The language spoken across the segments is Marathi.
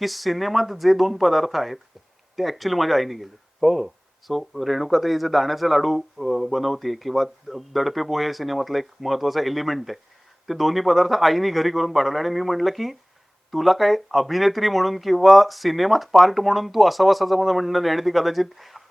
की सिनेमात जे दोन पदार्थ आहेत ते ऍक्च्युली माझ्या आईने गेले हो. सो रेणुकाताई जे दाण्याचे लाडू बनवते किंवा दडपे पोहे या सिनेमातला एक महत्त्वाचा एलिमेंट आहे ते दोन्ही पदार्थ आईने घरी करून पाठवले आणि मी म्हटलं की तुला काय अभिनेत्री म्हणून किंवा सिनेमात पार्ट म्हणून तू असावं असं माझं म्हणणं नाही. आणि ती कदाचित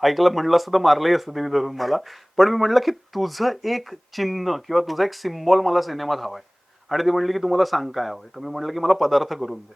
ऐकलं म्हणलं असतं तर मारलंही असतं तिने धरून मला. पण मी म्हटलं की तुझं एक चिन्ह किंवा तुझा एक सिम्बॉल मला सिनेमात हवाय. आणि ती म्हणली की तुम्हाला सांग काय हवंय. तर मी म्हटलं की मला पदार्थ करून दे.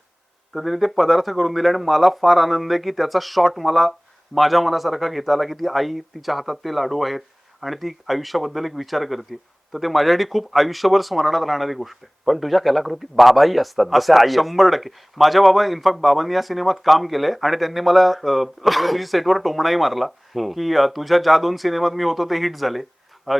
तर तिने ते पदार्थ करून दिले आणि मला फार आनंद आहे की त्याचा शॉट मला माझ्या मनासारखा घेता आला की ती आई तिच्या हातात ते लाडू आहेत आणि ती आयुष्याबद्दल एक विचार करते तर ते माझ्यासाठी खूप आयुष्यभर स्मरणात राहणारी गोष्ट आहे पण तुझ्या कलाकृतीत बाबाही असतात. शंभर टक्के माझ्या बाबा इनफॅक्ट बाबांनी या सिनेमात काम केलंय आणि त्यांनी मला तुझी सेटवर टोमणाही मारला. की तुझ्या ज्या दोन सिनेमात मी होतो ते हिट झाले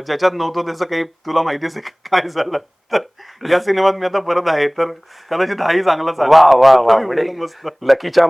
ज्याच्यात नव्हतं त्याचं काही तुला माहितीच आहे काय झालं? तर या सिनेमात मी आता परत आहे तर कदाचित हाही चांगला चालेल. वा वा वा. मी म्हणजे लकीच्या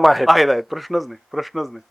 आहेत प्रश्नच नाही प्रश्नच नाही.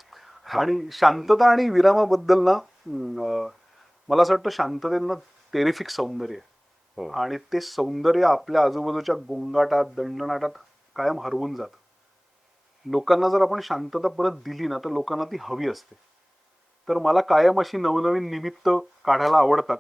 आणि शांतता आणि विरामाबद्दल ना मला असं वाटतं शांततेनं टेरिफिक सौंदर्य हम्म. आणि ते सौंदर्य आपल्या आजूबाजूच्या गोंगाटात दंडनाटात कायम हरवून जातं. लोकांना जर आपण शांतता परत दिली ना तर लोकांना ती हवी असते. तर मला कायम अशी नवनवीन निमित्त काढायला आवडतात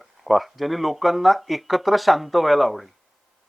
ज्याने लोकांना एकत्र शांत व्हायला आवडेल.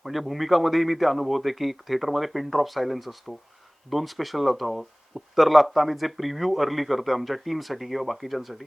म्हणजे भूमिकामध्येही मी ते अनुभवते की थिएटरमध्ये पिन ड्रॉप सायलेन्स असतो. दोन स्पेशल लावतो आहोत. उत्तरला आत्ता आम्ही जे प्रिव्ह्यू अर्ली करतोय आमच्या टीमसाठी किंवा बाकीच्यांसाठी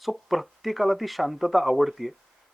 सो प्रत्येकाला ती शांतता आवडतीये.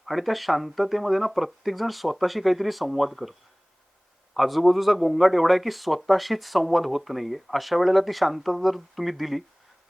आणि त्या शांततेमध्ये ना प्रत्येकजण स्वतःशी काहीतरी संवाद करतो. आजूबाजूचा गोंगाट एवढा आहे की स्वतःशीच संवाद होत नाहीये. अशा वेळेला ती शांतता जर तुम्ही दिली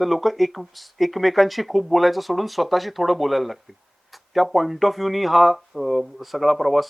तर लोक एक एकमेकांशी खूप बोलायचं सोडून स्वतःशी थोडं बोलायला लागतील. त्या पॉइंट ऑफ व्ह्यूनी हा अं, सगळा प्रवास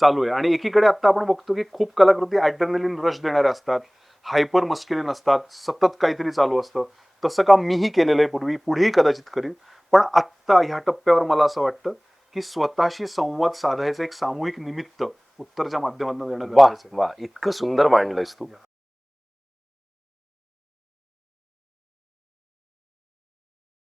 चालू आहे. आणि एकीकडे आता आपण बघतो की खूप कलाकृती ॲड्रेनलिन रश देणाऱ्या असतात हायपर मस्क्युलिन असतात सतत काहीतरी चालू असतं. तसं काम मीही केलेलं आहे पूर्वी पुढेही कदाचित करीन. पण आत्ता ह्या टप्प्यावर मला असं वाटतं की स्वतःशी संवाद साधायचं एक सामूहिक निमित्त उत्तरच्या माध्यमातून देणं वा गरजेचं आहे. वा इतकं सुंदर मांडलंयस तू.